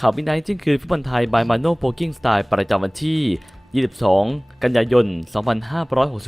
ข่าววินัยเที่ยงคืนฟุตบอลไทยบายมาโนโปกิ้งสไตล์ประจำวันที่ 22 กันยายน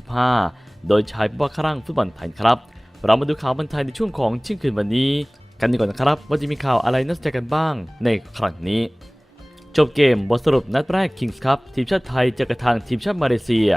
2565 โดยชายผู้ว่าครั่งฟุตบอลไทยครับ เรามาดูข่าวบอลไทยในช่วงของเที่ยงคืนวันนี้ กันดีก่อนนะครับว่าจะมีข่าวอะไรน่าสนใจกันบ้างในครั้งนี้ จบเกมบทสรุปนัดแรก Kings Cup ทีมชาติไทยเจอกับทางทีมชาติมาเลเซีย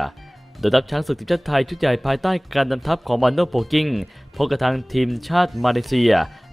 โดยทัพช้างศึกทีมชาติไทยชุดใหญ่ภายใต้การนำทัพของมันโนโปกิ้งพบกับทางทีมชาติมาเลเซีย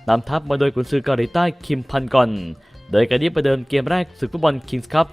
นำทัพมาโดยกุนซือเกาหลีใต้คิมพันกอน โดยการนี้ประเดิมเกมแรกศึกฟุตบอล Kings Cup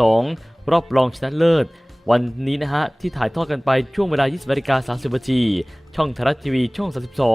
2022 รอบรองชนะเลิศ วันนี้นะฮะ ที่ถ่ายทอดกันไปช่วงเวลา 20นาฬิกา30นาทีช่องไทยรัฐทีวีช่อง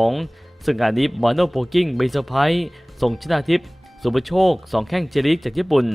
32 ซึ่งงานนี้มาโนโปกิ้งมีเซอร์ไพรส์ส่งชนะทิพย์สุภโชคสองแข้งเจลิกจากญี่ปุ่น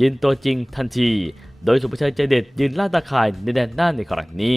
ยืนตัวจริงทันที โดยสุภชัยใจเด็ดยืนล่าตาข่ายในแดนหน้าในครั้งนี้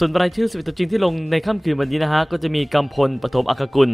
ส่วนรายชื่อสิบตัวจริงที่ลงในค่ำคืนวันนี้นะฮะ ก็จะมีกำพลปฐมอัคกุล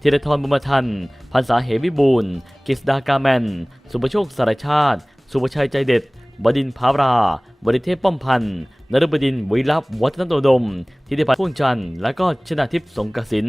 ธีรทรบุมาทัน พันษาเหวิบูลกฤษดากาแมน สุประโชคสารชาติ สุประชัยใจเด็ด บดินภารา บริเทพป้อมพันธ์นฤบดินวิรับวัฒนโตดมทิติพัฒน์พ่วงจันทร์และก็ชนาทิพย์สงกสิน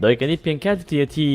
โดยการนี้เพียงแค่14นาที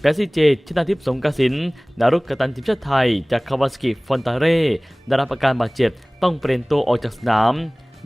แปซิเจชนาทิพย์สงกสิน นารุกกตันทีมชาติไทย จากคาวาสกิฟอนตาเร่ได้รับอาการบาดเจ็บต้องเปลี่ยนตัวออกจากสนาม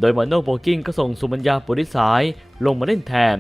โดยมาโนโบกิ้งก็ส่งสุมัญญาปุริสายลงมาเล่นแทน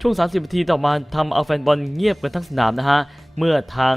ช่วง 30นาทีต่อมาทำเอาแฟนบอลเงียบกันทั้งสนามนะฮะ เมื่อทาง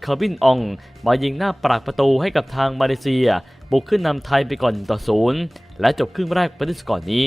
เคอร์บินอองมายิงหน้าปรากประตูให้กับทางมาเลเซีย บุกขึ้นนำไทยไปก่อนต่อศูนย์และจบครึ่งแรกไปด้วยสกอร์นี้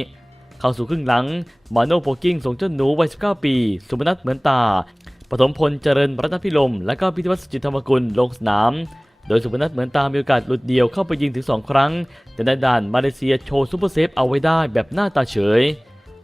เข้าสู่ครึ่งหลัง มาโนโปกิ้งส่งเจ้าหนูวัย 19 ปี สุพนัทเหมือนตา ปฐมพลเจริญรัตนพิลม และก็พิทวัฒน์สุจิตธรรมกุลลงสนาม โดยสุพนัทเหมือนตามีโอกาสหลุดเดียวเข้าไปยิงถึง 2 ครั้ง แต่ในด่านมาเลเซียโชว์ซูเปอร์เซฟเอาไว้ได้แบบหน้าตาเฉย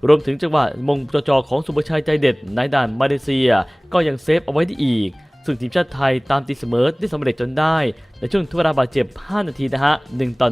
รวมถึงจังหวะมงจอจอของสุภชัยใจเด็ดในด่านมาเลเซียก็ยังเซฟเอาไว้ได้อีก ซึ่งทีมชาติไทยตามตีเสมอได้สำเร็จจนได้ ในช่วงทวลาบาดเจ็บ 5 นาทีนะฮะ1ต่อ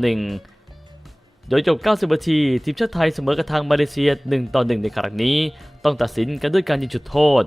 1โดยจบ 90 นาที ทีมชาติไทยเสมอกับทางมาเลเซีย 1 ต่อ 1 ในครั้งนี้ ต้องตัดสินกันด้วยการยิงจุดโทษ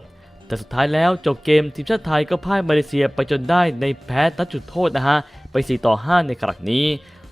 แต่สุดท้ายแล้วจบเกมทีมชาติไทยก็พ่ายมาเลเซียไปจนได้ในแพ้ตัดจุดโทษนะฮะ ไป 4 ต่อ 5 ในครั้งนี้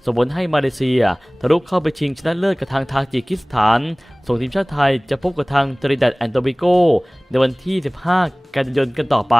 ส่งผลให้มาเลเซียทะลุเข้าไปชิงชนะเลิศกับทางทาจิกิสถาน ส่งทีมชาติไทยจะพบกับทางตริดัดแอนโตบิโกในวันที่ 15 กันยายนกันต่อไป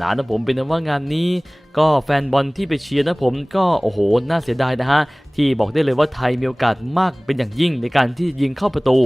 นะนะผมเป็นว่างานนี้ ก็แฟนบอลที่ไปเชียร์นะผมก็โอ้โหน่าเสียดายนะฮะ ที่บอกได้เลยว่าไทยมีโอกาสมากเป็นอย่างยิ่งในการที่ยิงเข้าประตู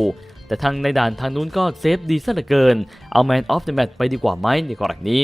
แต่ทางในด่านทางนู้นก็เซฟดีซะเหลือเกิน เอาแมนออฟเดอะแมตช์ไปดีกว่าไหมในกรณีนี้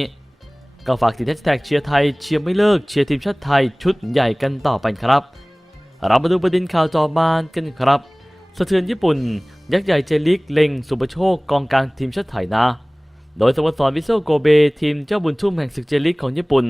ก็ฝากติดแฮชแท็กเชียร์ไทยเชียร์ไม่เลิกเชียร์ทีมชาติไทยชุดใหญ่กันต่อไปครับ เรามาดูประเด็นข่าวจอบานกันครับ สะเทือนญี่ปุ่น ยักษ์ใหญ่เจลิกเล็งสุปโชคกองกลางทีมชาติไทยนะโดยสโมสรวิเซโกเบทีมเจ้าบุญชุ่มแห่งศึกเจลิกของญี่ปุ่น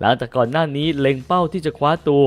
หลังจากก่อนหน้านี้เล็งเป้าที่จะคว้าตัว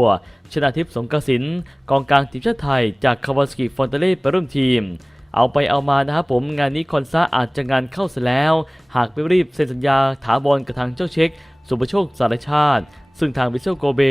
ชนาทิพย์สงกสินกองกลางทีมชาติไทยจากคาวาสกิฟอนเตเล่ไปร่วมทีม เอาไปเอามานะครับผมงานนี้คอนซาอาจจะงานเข้าเสียแล้ว หากไม่รีบเซ็นสัญญาถาวรกับทางเจ้าเช็ค สุประโชคสารชาติ ซึ่งทางวิเซลโกเบ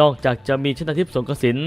นอกจากจะมีชนะทิพย์สงกสิน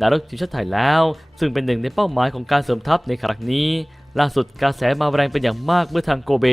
ดารุ่งทีมชาติไทยแล้ว ซึ่งเป็นหนึ่งในเป้าหมายของการเสริมทัพในครั้งนี้ล่าสุดกระแสมาแรงเป็นอย่างมากเมื่อทางโกเบ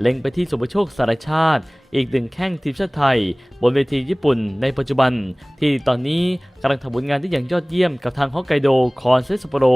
เล็งไปที่สุประโชคสารชาติ อีกหนึ่งแข้งทีมชาติไทย บนเวทีญี่ปุ่นในปัจจุบัน ที่ตอนนี้กำลังทำผลงานได้อย่างยอดเยี่ยมกับทางฮอกไกโดคอนเซสโปโร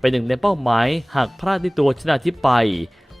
เป็นหนึ่งในเป้าหมายหากพลาดที่ตัวชนะทิพไป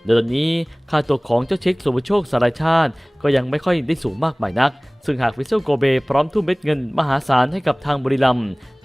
โดยตอนนี้ค่าตัวของเจ้าเช็คสุภโชคสารชาติ ก็ยังไม่ค่อยได้สูงมากมายนัก ซึ่งหากวิเซลโกเบพร้อมทุ่มเม็ดเงินมหาศาลให้กับทางบรีรัม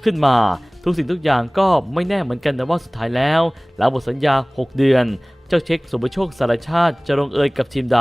ขึ้นมา ทุกสิ่งทุกอย่างก็ไม่แน่เหมือนกันนะว่าสุดท้ายแล้ว หลังหมดสัญญา 6 เดือน เจ้าเช็คสุภโชคสารชาติจะลงเอยกับทีมใด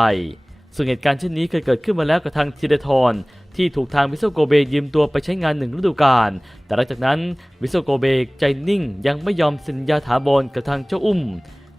ซึ่งเหตุการณ์เช่นนี้เคยเกิดขึ้นมาแล้วกับทางทีเดทรที่ถูกทางวิเซโกเบยืมตัวไปใช้งานหนึ่งฤดูกาล แต่หลังจากนั้นวิเซโกเบใจนิ่งยังไม่ยอมสัญญาถาวรกับทางเจ้าอุ้ม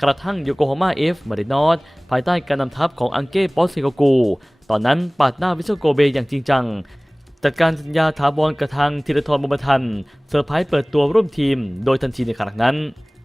กระทั่งโยโกฮาม่าเอฟมารินอสภายใต้การนำทัพของอังเก้ปอสเซโกกู ตอนนั้นปาดหน้าวิเซโกเบอย่างจริงจังจัดการสัญญาถาวรกับทางธีรทรบุญมาทันเซอร์ไพรส์เปิดตัวร่วมทีม โดยทันทีในขณะนั้น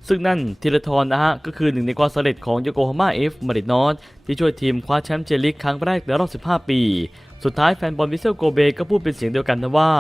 ซึ่งนั่นธีรทรนะฮะ ก็คือหนึ่งในความสำเร็จของโยโกฮาม่าเอฟมารินอสที่ช่วยทีมคว้าแชมป์เจลิกครั้งแรกในรอบ 15 ปี สุดท้ายแฟนบอลวิเซลโกเบก็พูดเป็นเสียงเดียวกันนะว่า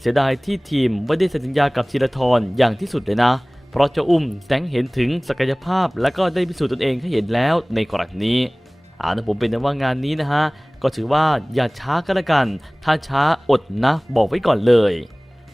เสียดายที่ทีมไม่ได้เซ็นสัญญากับธีรทรอย่างที่สุดเลยนะ เพราะเจ้าอุ้มแสงเห็นถึงศักยภาพ และก็ได้พิสูจน์ตนเองให้เห็นแล้วในกรณีนี้อ่านะผมเป็นแต่ว่างานนี้นะฮะก็ถือว่าอย่าช้าก็แล้วกัน ถ้าช้าอดนะ บอกไว้ก่อนเลย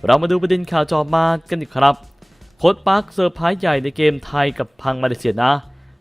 เรามาดูประเด็นข่าวจอมากันอีกครับ โค้ดปาร์คเซอร์ไพรส์ใหญ่ในเกมไทยกับพังมาเลเซียนะ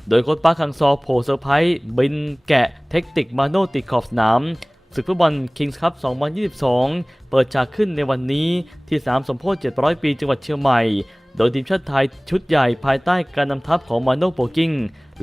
โดยโค้ดปาร์คคังซอโผล่เซอร์ไพรส์บินแกะเทคนิคมาโนติดขอบสนามศึกฟุตบอล Kings Cup 2022 เปิดฉากขึ้นในวันนี้ที่สนามสมโพธิ700 ปีจังหวัดเชียงใหม่ โดยทีมชาติไทยชุดใหญ่ภายใต้การนำทัพของมาโนโปกิ้ง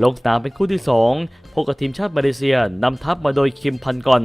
ลงสนามเป็นคู่ที่ 2 พบกับทีมชาติมาเลเซียนำทัพมาโดยคิมพันกอน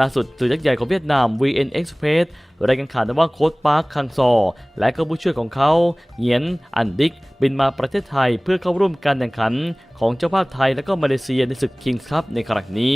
ล่าสุดสื่อยักษ์ใหญ่ของเวียดนาม VN Express รายงานข่าวว่าโค้ชปาร์คคังซอ และก็ผู้ช่วยของเขาเหยียนอันดิก บินมาประเทศไทยเพื่อเข้าร่วมการแข่งขัน ของเจ้าภาพไทยและก็มาเลเซียในศึก Kings Cup ในครั้งนี้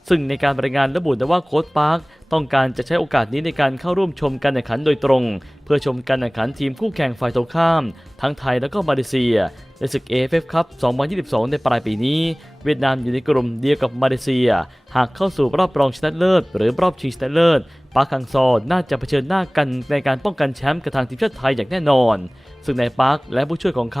ซึ่งในการรายงานระบุว่าโค้ชปาร์คต้องการจะใช้โอกาสนี้ในการเข้าร่วมชมการแข่งขันโดยตรง เพื่อชมการแข่งขันทีมคู่แข่งฝ่ายตรงข้าม ทั้งไทยและก็มาเลเซียในศึก AFF Cup 2022 ในปลายปีนี้ เวียดนามอยู่ในกลุ่มเดียวกับมาเลเซีย หากเข้าสู่รอบรองชนะเลิศ หรือรอบชิงชนะเลิศาร์คคังซอน่าจะเผชิญหน้ากันในการป้องกันแชมป์กับทางทีมชาติไทยอย่างแน่นอน ซึ่งในปาร์คและผู้ช่วยของเข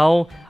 า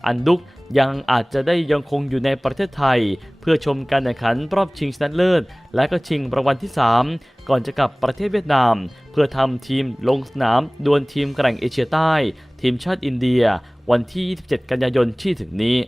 อันดุกยังอาจจะได้ยังคงอยู่ในประเทศไทย เพื่อชมการแข่งขันรอบชิงชนะเลิศ และก็ชิงรางวัลที่ 3 ก่อนจะกลับประเทศเวียดนาม เพื่อทำทีมลงสนามดวลทีมแกร่งเอเชียใต้ ทีมชาติอินเดีย วันที่ 27 กันยายนที่ถึงนี้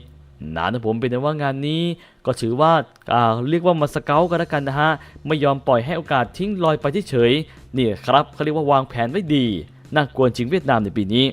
นานะผมเป็นแต่ว่างานนี้ก็ถือว่าาเรียกว่ามาสเกลกันแล้วกันนะฮะ ไม่ยอมปล่อยให้โอกาสทิ้งลอยไปเฉยๆนี่ครับเขาเรียกว่าวางแผนไว้ดี น่ากลัวจริงเวียดนามในปีนี้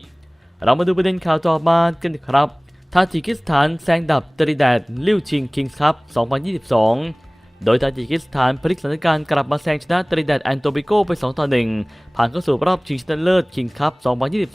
เรามาดูประเด็นข่าวต่อมากันครับทาจิกิสถานแซงดับตริแดด ลิ้วชิงคิงส์ครับ 2022 โดยทาจิกิสถานพลิกสถานการณ์กลับมาแซงชนะตริแดดแอนโตบิโกไป 2 ต่อ 1 ผ่านเข้าสู่รอบชิงชนะเลิศคิงส์คัพ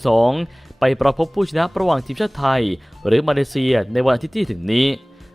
2022 ไปประพบผู้ชนะระหว่างทีมชาติไทย หรือมาเลเซียในวันอาทิตย์ที่ถึงนี้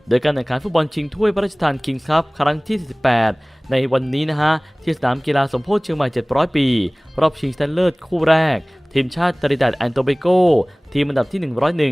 โดยการแข่งขันฟุตบอลชิงถ้วยพระราชทานคิงส์คัพครั้งที่ 48 ในวันนี้นะฮะ ที่สนามกีฬาสมโพธิเชียงใหม่ 700 ปี รอบชิงชนะเลิศคู่แรก ทีมชาติตริดัดแอนโตเบโกทีมอันดับที่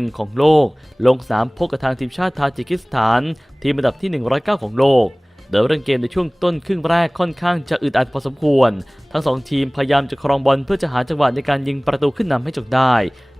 101 ของโลก ลงสนามพบกับทางทีมชาติทาจิกิสถาน ทีมอันดับที่ 109 ของโลก โดยเรื่องเกมในช่วงต้นครึ่งแรกค่อนข้างจะอึดอัดพอสมควร ทั้งสองทีมพยายามจะครองบอลเพื่อจะหาจังหวะในการยิงประตูขึ้นนำให้จบได้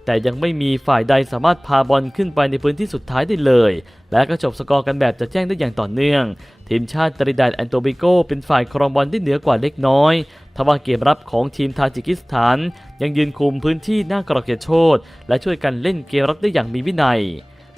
แต่ยังไม่มีฝ่ายใดสามารถพาบอลขึ้นไปในพื้นที่สุดท้ายได้เลย และก็จบสกอร์กันแบบจะแจ้งได้อย่างต่อเนื่อง ทีมชาติตริดัดแอนโตบิโกเป็นฝ่ายครองบอลได้เหนือกว่าเล็กน้อยทว่าเกมรับของทีมทาจิกิสถาน ยังยืนคุมพื้นที่หน้ากรอบเขตโทษและช่วยกันเล่นเกมรับได้อย่างมีวินัย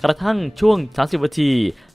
กระทั่งช่วง 30นาที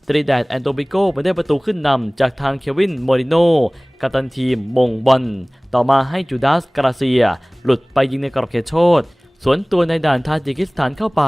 ตริแดดแอนโตบิโกไปได้ประตูขึ้นนำจากทางเควินโมริโนกัปตันทีมมงบอลต่อมาให้จูดาสกราเซีย หลุดไปยิงในกรอบเขตโทษสวนตัวในด่านทาจิกิสถานเข้าไป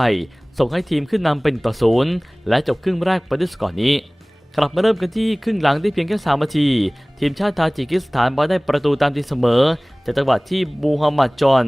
ส่งให้ทีมขึ้นนำเป็นต่อศูนย์และจบครึ่งแรกไปด้วยสกอร์นี้ กลับมาเริ่มกันที่ครึ่งหลังได้เพียงแค่ 3 นาที ทีมชาติทาจิกิสถานมาได้ประตูตามตีเสมอจากจังหวะที่บูฮัมหมัดจอน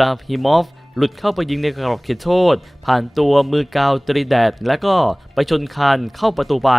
ราฮิมอฟ หลุดเข้าไปยิงในกรอบเขตโทษ ผ่านตัวมือกาวตรีแดด และก็ไปชนคานเข้าประตูไป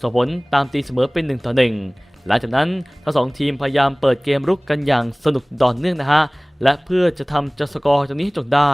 ส่งผลตามตีเสมอเป็น1ต่อ1หลังจากนั้นทั้งสองทีมพยายามเปิดเกมรุกกันอย่างสนุกต่อเนื่องนะฮะ และเพื่อจะทำจะสกอร์ตรงนี้ให้จบได้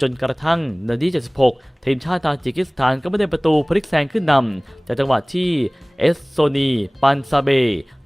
จนกระทั่งนาที76 ทีมชาติตาจิกิสถานก็ไม่ได้ประตูพลิกแซงขึ้นนำจากจังหวะที่เอสโซนีปันซาเบ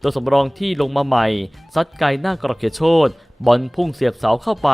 ตัวสำรองที่ลงมาใหม่ ซัดไกลหน้ากรอบเขตโทษบอลพุ่งเสียบเสาเข้าไป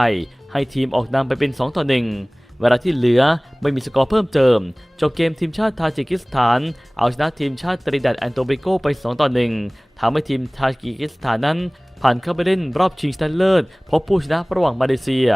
ให้ทีมออกนำไปเป็น 2 ต่อ 1 เวลาที่เหลือไม่มีสกอร์เพิ่มเติม จบเกมทีมชาติทาจิกิสถาน เอาชนะทีมชาติตริดัดแอนโตเบโกไป 2 ต่อ 1ทำให้ทีมทาจิกิสถานนั้น ผ่านเข้าไปเล่นรอบชิงชนะเลิศพบผู้ชนะระหว่างมาเลเซีย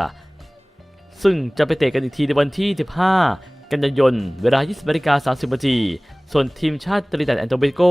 ซึ่งจะไปเตะกันอีกทีในวันที่ 15กันยายนเวลา 20นาฬิกา30นาที ส่วนทีมชาติตริดัดแอนโตเบโก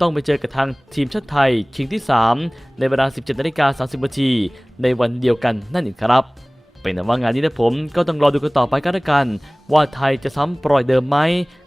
ต้องไปเจอกับทางทีมชาติไทย ชิงที่ 3 ในเวลา 17นาฬิกา30นาทีในวันเดียวกันนั่นเองครับ เป็นแต่ว่างานนี้นะผมก็ต้องรอดูกันต่อไปกันละกัน ว่าไทยจะซ้ำปล่อยเดิมไหม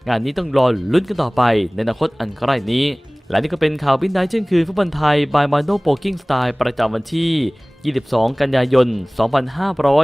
งานนี้ต้องรอลุ้นกันต่อไปในอนาคตอันใกล้นี้ และนี่ก็เป็นข่าวบินได้เช่นคืนฟุตบอลไทยบายมาโนโปกิ้งสไตล์ประจำวันที่ 22 กันยายน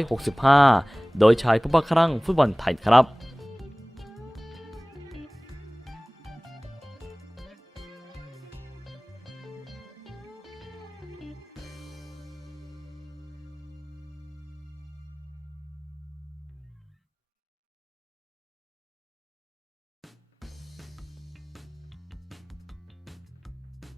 2565 โดยชายผู้บ้าครั่งฟุตบอลไทยครับ